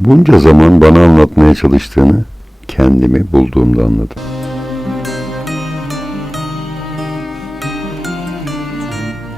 Bunca zaman bana anlatmaya çalıştığını kendimi bulduğumda anladım.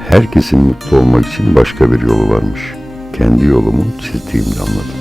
Herkesin mutlu olmak için başka bir yolu varmış. Kendi yolumu çizdiğimde anladım.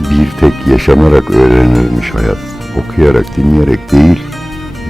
Bir tek yaşanarak öğrenilmiş hayat. Okuyarak, dinleyerek değil,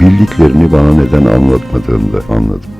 bildiklerini bana neden anlatmadığında anladım.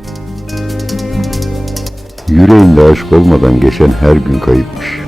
Yüreğinde aşk olmadan geçen her gün kayıpmış.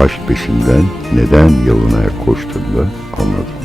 Aşk peşinden neden yalın ayak koştuğunda anladım.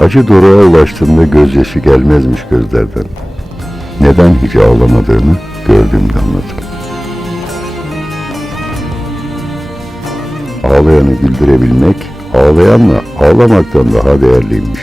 Acı doruğa ulaştığında gözyaşı gelmezmiş gözlerden. Neden hiç ağlamadığını gördüğümde anladım. Ağlayanı güldürebilmek, ağlayanla ağlamaktan daha değerliymiş.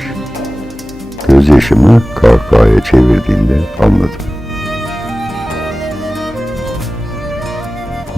Gözyaşımı kahkahaya çevirdiğimde anladım.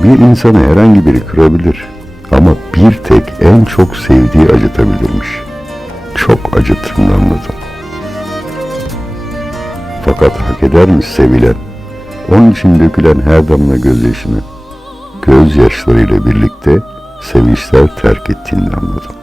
Bir insanı herhangi biri kırabilir ama bir tek en çok sevdiği acıtabilirmiş. Çok acıttığını anladım. Fakat hak edermiş sevilen, onun için dökülen her damla gözyaşını, gözyaşlarıyla birlikte sevinçler terk ettiğini anladım.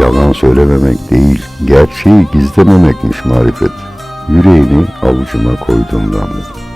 Yalan söylememek değil, gerçeği gizlememekmiş marifet. Yüreğini avucuma koyduğumda anladım.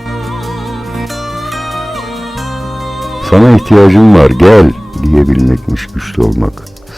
Sana ihtiyacım var gel diyebilmekmiş güçlü olmak.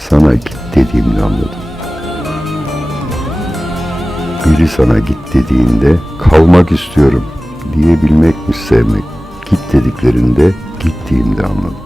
Sana git dediğimde anladım. Biri sana git dediğinde kalmak istiyorum diyebilmekmiş sevmek. Git dediklerinde gittiğimde anladım.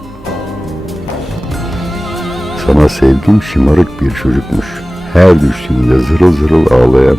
Sana sevgim şımarık bir çocukmuş. Her düştüğünde zırıl zırıl ağlayan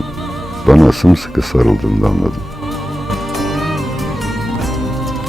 bana sımsıkı sarıldığında anladım.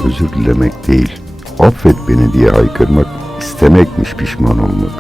Özür dilemek değil, affet beni diye haykırmak istemekmiş pişman olmak.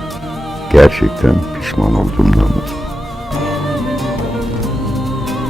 Gerçekten pişman olduğumda anladım.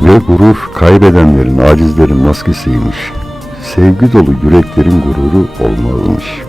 Ve gurur kaybedenlerin, acizlerin maskesiymiş. Sevgi dolu yüreklerin gururu olmazmış.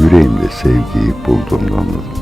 Yüreğimde sevgiyi bulduğumda anladım.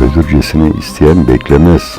Özürcesine isteyen beklemez.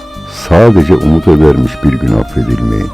Sadece umut edermiş bir gün affedilmeyi.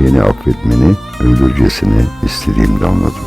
Beni affetmeni ölürcesine istediğimde anladım.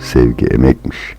Sevgi emekmiş.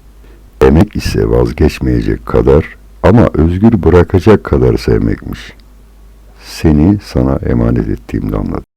Emek ise vazgeçmeyecek kadar ama özgür bırakacak kadar sevmekmiş. Seni sana emanet ettiğimde anladım.